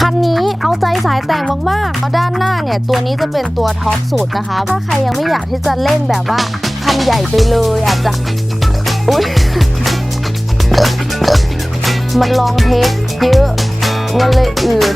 คันนี้เอาใจสายแต่งมากๆเพราะด้านหน้าเนี่ยตัวนี้จะเป็นตัวท็อปสุดนะคะ ถ้าใครยังไม่อยากที่จะเล่นแบบว่าคันใหญ่ไปเลยอาจจะอุ้ยมันลองเทคเยอะมันเลยอืด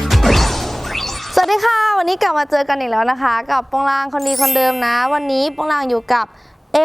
สวัสดีค่ะ วันนี้กลับมาเจอกันอีกแล้วนะคะ กับปองลางคนดีคนเดิมนะ วันนี้ปองลางอยู่กับ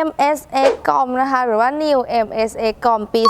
MSX กอมนะคะ หรือว่า New MSX กอมปี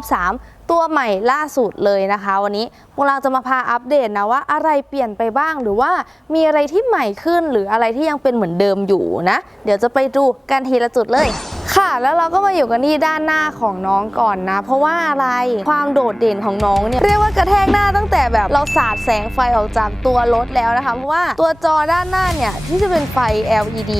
2023 ตัวใหม่ล่าสุดเลยนะคะ วันนี้วงลางจะมาพาอัปเดตนะว่าอะไรเปลี่ยนไปบ้างหรือว่ามีอะไรที่ใหม่ขึ้นหรืออะไรที่ยังเป็นเหมือนเดิมอยู่นะ เดี๋ยวจะไปดูกันทีละจุดเลย ค่ะแล้วเราก็มาอยู่กันที่ด้านหน้าของน้องก่อนนะ เพราะว่าอะไรความโดดเด่นของน้องเนี่ยเรียกว่ากระแทกหน้าตั้งแต่แบบเราสาดแสงไฟออกจากตัวรถแล้วนะคะเพราะว่าตัวจอด้านหน้าเนี่ยที่จะเป็นไฟ LED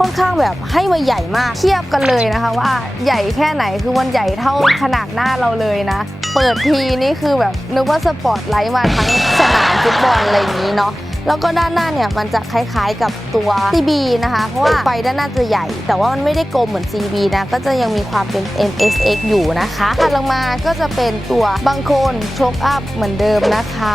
ค่อนข้างแบบให้มาใหญ่มากเทียบกันเลยนะคะ ว่าใหญ่แค่ไหนคือมันใหญ่เท่าขนาดหน้าเราเลยนะ เปิดทีนี่คือแบบนึกว่าสปอตไลท์มาทั้งสนามฟุตบอลอะไรอย่างนี้เนาะ แล้วก็ด้านหน้าเนี่ยมันจะคล้ายๆกับตัว CB นะคะ เพราะว่าไฟด้านหน้าจะใหญ่ แต่ว่ามันไม่ได้กลมเหมือน CB นะ ก็จะยังมีความเป็น MSX อยู่นะคะถัดลงมาก็จะเป็นตัวบางโคนโชคอัพเหมือนเดิมนะคะ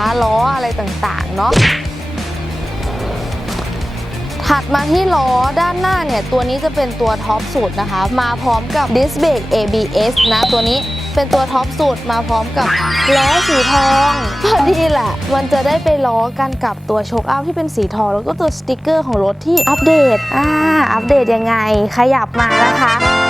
ล้ออะไรต่างๆ เนาะถัดมาที่ล้อด้านหน้าเนี่ย ตัวนี้จะเป็นตัวท็อปสุดนะคะ มาพร้อมกับ Disc Brake ABS นะ ตัวนี้เป็นตัวท็อปสุดมาพร้อมกับล้อสีทองพอดี แหละ มันจะได้ไปล้อกันกับตัวโชคอัพที่เป็นสีทองแล้วก็ตัวสติกเกอร์ของรถที่อัปเดตอ่าอัปเดตยังไงขยับมานะคะ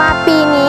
มาปีนี้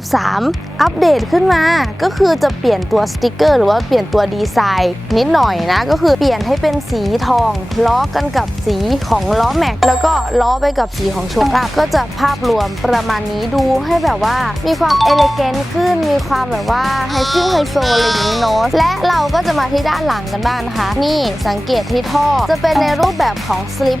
2023 อัปเดตขึ้นมา ก็คือจะเปลี่ยนตัวสติกเกอร์ หรือว่าเปลี่ยนตัวดีไซน์นิดหน่อยนะ ก็คือเปลี่ยนให้เป็นสีทอง ล้อกันกับสีของล้อแม็ก แล้วก็ล้อไปกับสีของโชคอัพ ก็จะภาพรวมประมาณนี้ดูให้แบบว่า มีความเอเลเกนขึ้น มีความแบบว่าไฮซิ่งไฮโซอะไรอย่างนี้เนาะและเราก็จะมาที่ด้านหลังกันบ้างนะคะ นี่สังเกตที่ท่อ จะเป็นในรูปแบบของ slip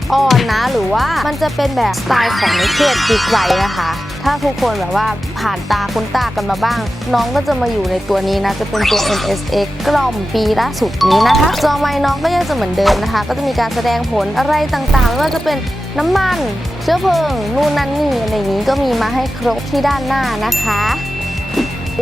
on นนะ หรือว่ามันจะเป็นแบบสไตล์ของ Naked Big White นะคะ ถ้าทุกคนแบบว่าผ่านตาคุ้นตากันมาบ้าง น้องก็จะมาอยู่ในตัวนี้นะ จะเป็นตัว MSX กล่อมปีล่าสุดนี้นะคะจอไม้น้องก็ยังจะเหมือนเดิมนะคะ ก็จะมีการแสดงผลอะไรต่างๆไม่ว่าจะเป็นน้ำมัน เชื้อเพลิง นู่นนั่นนี่อะไรอย่างนี้ก็มีมาให้ครบที่ด้านหน้านะคะ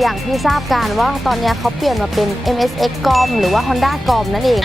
อย่างที่ทราบกันว่าตอนนี้เขาเปลี่ยนมาเป็น MSX กอมหรือว่า Honda กอมนั่นเอง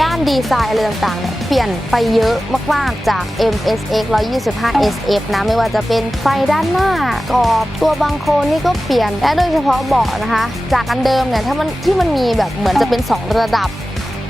ด้านดีไซน์อะไรต่างๆ เปลี่ยนไปเยอะมากๆจาก MSX 125 SF นะ ไม่ว่าจะเป็นไฟด้านหน้ากรอบตัวบังโคนนี่ก็เปลี่ยน และโดยเฉพาะเบาะนะคะ จากอันเดิมเนี่ยถ้ามันที่มันมีแบบเหมือนจะเป็น 2 ระดับ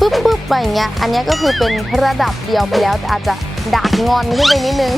ปึ๊บปึ๊บไปอย่างเงี้ย อันนี้ก็คือเป็นระดับเดียวไปแล้วแต่อาจจะดักงอนขึ้นไปนิดนึง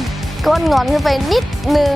ก้นงอนขึ้นไปนิดนึง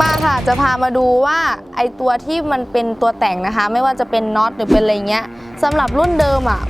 มาค่ะจะพามาดูว่าไอตัวที่มันเป็นตัวแต่งนะคะ ไม่ว่าจะเป็นน็อตหรือเป็นอะไรเงี้ยสำหรับรุ่นเดิมอะ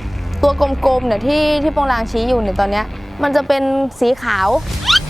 ตัวกลมๆเนี่ยที่ที่โปรงลางชี้อยู่เนี่ยตอนเนี้ยมันจะเป็นสีขาว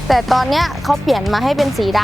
แต่ตอนเนี้ยเขาเปลี่ยนมาให้เป็นสีด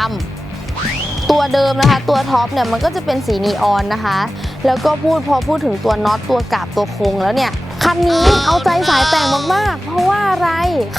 ำตัวเดิมนะคะ ตัวท็อปเนี่ยมันก็จะเป็นสีนีออนนะคะ แล้วก็พูดพอพูดถึงตัวน็อตตัวกาบตัวโครงแล้วเนี่ยคันนี้เอาใจสายแต่งมากๆ เพราะว่าอะไร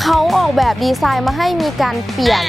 เขาออกแบบดีไซน์มาให้มีการเปลี่ยน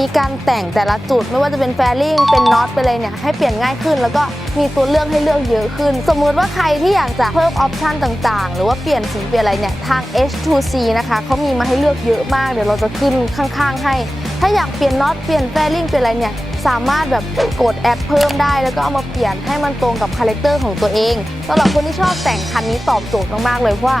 มีการแต่งแต่ละจุดไม่ว่าจะเป็นแฟริงเป็นน็อตเป็นอะไรเนี่ยให้เปลี่ยนง่ายขึ้น แล้วก็มีตัวเลือกให้เลือกเยอะขึ้น สมมุติว่าใครที่อยากจะเพิ่มออปชันต่างๆ หรือว่าเปลี่ยนสีเปลี่ยนอะไรเนี่ยทาง H2C นะคะเขามีมาให้เลือกเยอะมาก เดี๋ยวเราจะขึ้นข้างๆ ให้ ถ้าอยากเปลี่ยนน็อตเปลี่ยนแฟริงเปลี่ยนอะไรเนี่ยสามารถแบบกดแอดเพิ่มได้แล้วก็เอามาเปลี่ยนให้มันตรงกับคาแรคเตอร์ของตัวเองสำหรับคนที่ชอบแต่งคันนี้ตอบโจทย์มากๆเลยเพราะว่า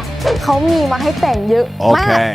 เขามีมาให้แต่งเยอะมาก Okay.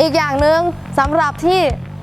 อีกอย่างหนึ่งสำหรับที่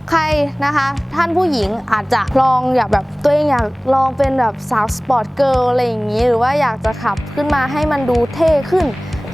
ใครนะคะ ท่านผู้หญิงอาจจะลองอยากแบบตัวเองอยากลองเป็นแบบสาวสปอร์ตเกิร์ลอะไรอย่างนี้ หรือว่าอยากจะขับขึ้นมาให้มันดูเท่ขึ้น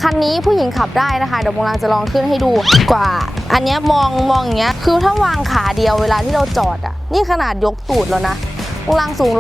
คันนี้ผู้หญิงขับได้นะคะเดี๋ยวโมลางจะลองขึ้นให้ดูกว่า อันนี้มองมองอย่างเงี้ยคือถ้าวางขาเดียวเวลาที่เราจอดอะนี่ขนาดยกตูดแล้วนะโมลางสูง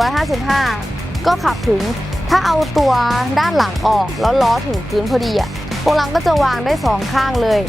155 ก็ขับถึงถ้าเอาตัวด้านหลังออกแล้วล้อถึงพื้นพอดีอะโมลางก็จะวางได้สองข้างเลย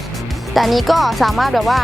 แต่นี้ก็สามารถแบบว่า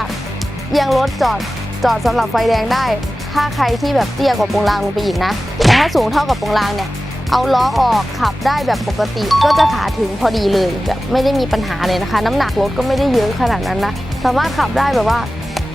ยังรถจอด จอดสำหรับไฟแดงได้ ถ้าใครที่แบบเตี้ยกว่าโปรงรางลงไปอีกนะ แต่ถ้าสูงเท่ากับโปรงรางเนี่ย เอาล้อออกขับได้แบบปกติก็จะขาถึงพอดีเลยแบบไม่ได้มีปัญหาเลยนะคะ น้ำหนักรถก็ไม่ได้เยอะขนาดนั้นนะ สามารถขับได้แบบว่า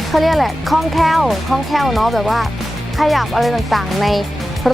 เขาเรียกแหละคล่องแคล่วคล่องแคล่วเนาะแบบว่าขยับอะไรต่างๆ ใน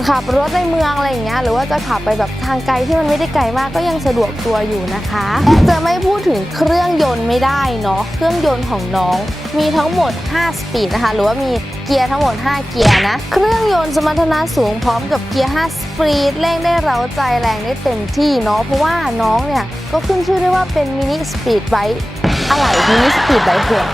ขับรถในเมืองอะไรอย่างเงี้ยหรือว่าจะขับไปแบบทางไกลที่มันไม่ได้ไกลมากก็ยังสะดวกตัวอยู่นะคะจะไม่พูดถึงเครื่องยนต์ไม่ได้เนาะเครื่องยนต์ของน้อง มีทั้งหมด 5 สปีดนะคะ หรือว่ามีเกียร์ทั้งหมด 5 เกียร์นะ เครื่องยนต์สมรรถนะสูงพร้อมกับเกียร์ 5 สปีดเร่งได้เร้าใจแรงได้เต็มที่เนาะเพราะว่าน้องเนี่ยก็ขึ้นชื่อได้ว่าเป็นมินิสปีดไบค์อะไรมินิสปีดไบค์เพื่อน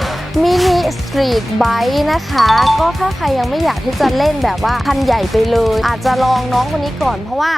มินิสตรีทไบค์นะคะ ก็ถ้าใครยังไม่อยากที่จะเล่นแบบว่าคันใหญ่ไปเลย อาจจะลองน้องคนนี้ก่อนเพราะว่า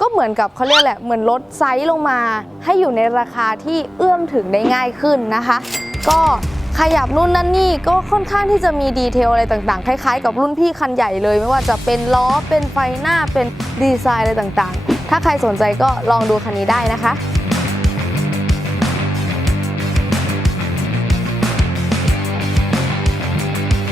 ก็เหมือนกับเขาเรียกแหละเหมือนลดไซส์ลงมา ให้อยู่ในราคาที่เอื้อมถึงได้ง่ายขึ้นนะคะ ก็ขยับนู่นนั่นนี่ก็ค่อนข้างที่จะมีดีเทลอะไรต่างๆ คล้ายๆ กับรุ่นพี่คันใหญ่เลย ไม่ว่าจะเป็นล้อเป็นไฟหน้าเป็นดีไซน์อะไรต่างๆ ถ้าใครสนใจก็ลองดูคันนี้ได้นะคะ